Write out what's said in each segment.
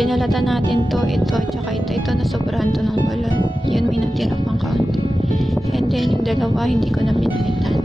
binalatan natin to, ito, tsaka ito, ito na sobrahan to ng balon. Yun, may natira pang kaunti. And then, yung dalawa, hindi ko na binalitan.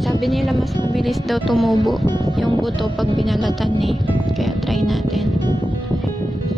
Sabi nila, mas mabilis daw tumubo yung buto pag binalatan eh. Kaya try natin.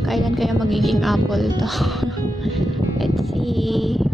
Kailan kaya magiging apple to? Let's see.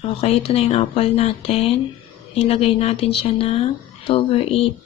Okay, ito na yung apple natin. Nilagay natin siya ng October 8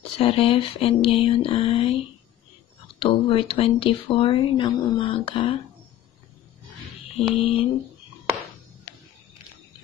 sa ref and ngayon ay October 24 ng umaga. And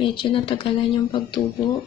medyo natagalan yung pagtubo.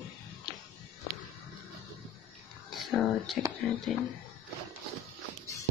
So, check natin.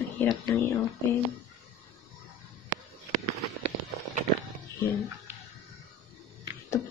Ang hirap nang i-open. Ayan.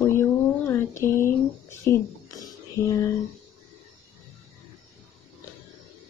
Po yung ating seeds. Ayan.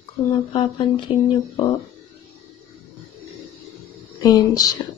Kung mapapansin nyo po, ayan siya.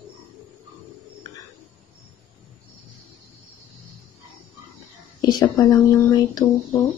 Isa pa lang yung may tubo.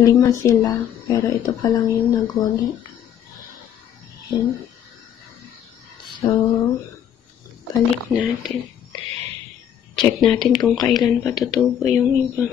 Lima sila, pero ito pa lang yung nagwagi. Ayan. So, balik natin. Check natin kung kailan pa tutubo yung iba.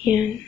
Yan.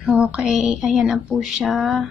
Okay, ayan na po siya.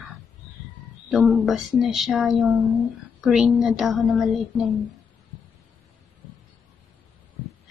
Lumabas na siya yung green na dahon na maliit na yun.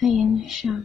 Ayan na siya.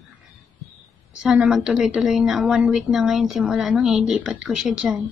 Sana magtuloy-tuloy na. One week na ngayon simula nung ilipat ko siya dyan.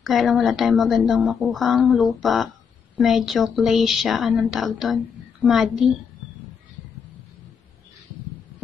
Kaya lang wala tayong magandang makuhang lupa. Medyo clay siya. Anong tawag doon? Muddy.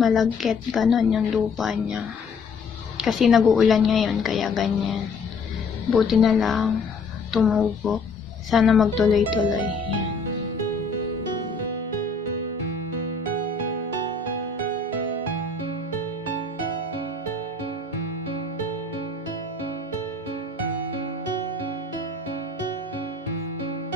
Malagkit. Ganon yung lupa niya. Kasi nag-uulan ngayon, kaya ganyan. Buti na lang, tumubo. Sana magtuloy-tuloy. Yan.